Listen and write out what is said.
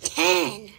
10.